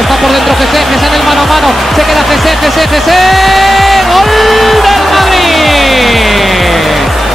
Está por dentro José, José en el mano a mano. Se queda José, José, José. ¡Gol del Madrid!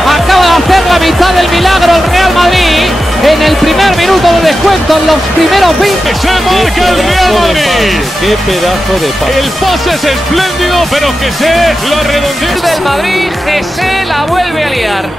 Acaba de hacer la mitad del milagro el Real Madrid en el primer minuto de descuento, en los primeros 20. Se marca el Real Madrid. Qué pedazo de pase. El pase es espléndido, pero que se lo El redondea. del Madrid, José la vuelve a liar.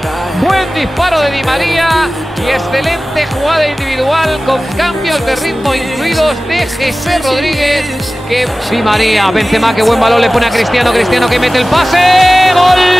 Disparo de Di María y excelente jugada individual con cambios de ritmo incluidos de José Rodríguez. Que Di María, Benzema, que buen balón le pone a Cristiano, Cristiano que mete el pase. Gol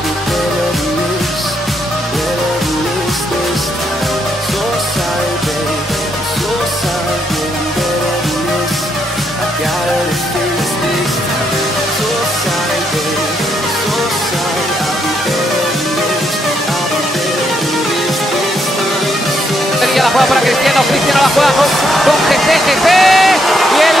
juega para Cristiano, Cristiano la juega con, con José, José y el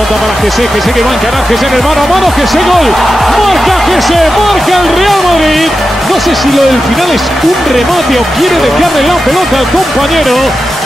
pelota para Jesse, Jesse que va a encarar, Jesse en el mano a mano, Jesse gol. Marca Jesse, marca el Real Madrid. No sé si lo del final es un remate o quiere dejarle la pelota al compañero,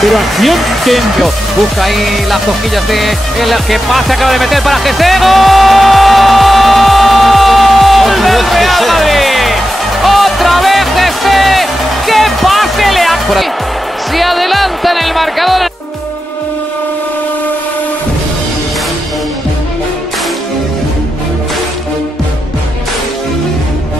pero acción que Busca ahí las cosquillas de el que pase acaba de meter para José. ¡Gol del Real Madrid! Otra vez José. ¡Qué pase le ha Se adelanta en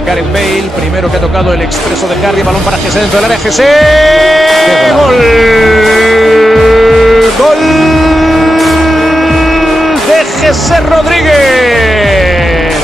Para Karen Bale, primero que ha tocado el expreso de Carri, balón para Jesse dentro del área, Jesse. Gol. Gol de Jesse Rodríguez.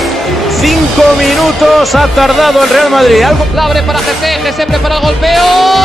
Cinco minutos ha tardado el Real Madrid. Algo La abre para José, José prepara el golpeo.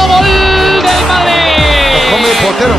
Gol del Madrid. Come el portero.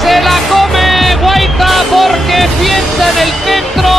Se la come Guaita porque piensa en el centro.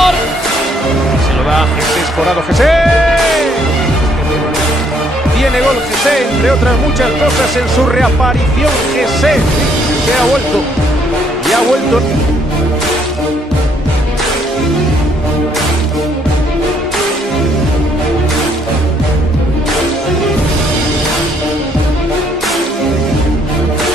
Se lo da Jesús Corado Jesús. Tiene gol entre otras muchas cosas en su reaparición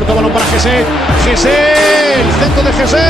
Pelota balón para Gese. Gese. El centro de Gese.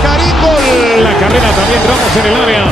Karim gol. La carrera también Ramos en el área.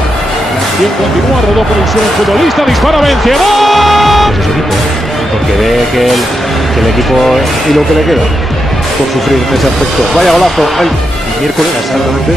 Y continúa, rodó por el suelo el futbolista. Dispara Benzema. ese equipo, ¿eh? porque ve que el, que el equipo y lo que le queda por sufrir en ese aspecto. Vaya golazo el miércoles, exactamente.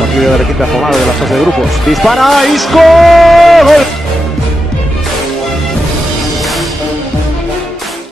Partido de la quinta jornada de la fase de grupos. Dispara Isco. Gol.